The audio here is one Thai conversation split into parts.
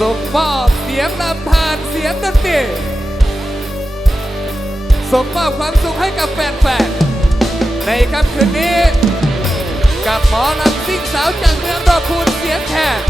ส่งมอบเสียงลำพานเสียงดนตรีส่งมอบความสุขให้กับแฟนๆ ในค่ำคืนนี้ กับหมอลำซิ่งสาวจากเมืองดอกคูณเสียงแคน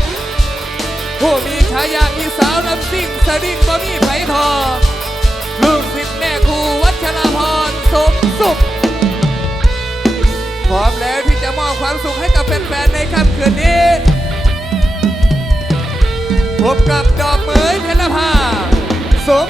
ผู้มีฉายาอีสาวลำซิ่งสดิ้งบ่มีไผ่ทอ ลูกศิษย์แม่ครูวัชรพรสมสุข พร้อมแล้วที่จะมอบความสุขให้กับแฟนๆ ในค่ำคืนนี้ พบกับดอกเหมยเพลภาสม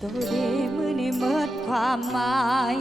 ตัวดีมือนี่เมิดความหมาย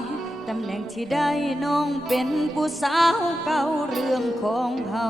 ตำแหน่งที่ได้น้องเป็นผู้สาวเก่าเรื่องของเฮา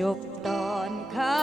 จบตอนเขา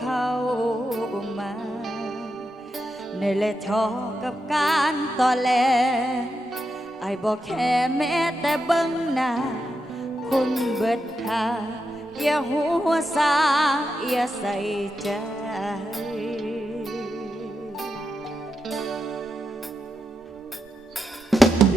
เข้ามา ในแลทอกับการต่อแลไอ้บอกแค่แม้แต่เบิ้งหน้าคุณเบิดค่าอย่าหัวซาอย่าใส่ใจ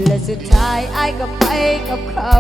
และสุดท้ายไอ้ก็ไปกับเขา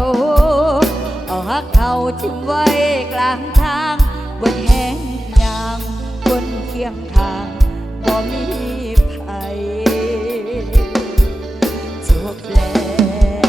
เอาหักเขาทิ้งไว้กลางทาง บนแห้งยางบนเคียงทางบ่มีภัยจบแล้ว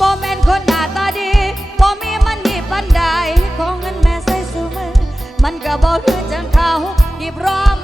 บ่แม่นคนหน้าตาดีบ่มีมันนี่ปันใดของเงินแม่ใส่สูมือมันก็บ่คือจังเขาที่พร้อม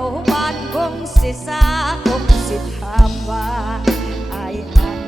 วบ้านคงสิสาคงสิถามว่าไอ้นั้น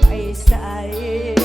ไปใส่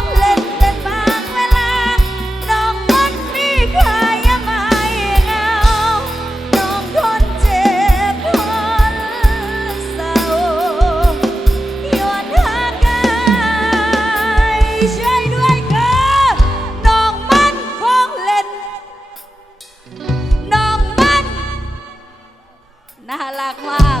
น่ารักมาก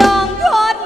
น้องทน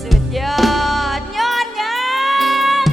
สุดยอด ยอดยัง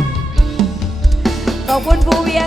ขอบคุณผู้เวียง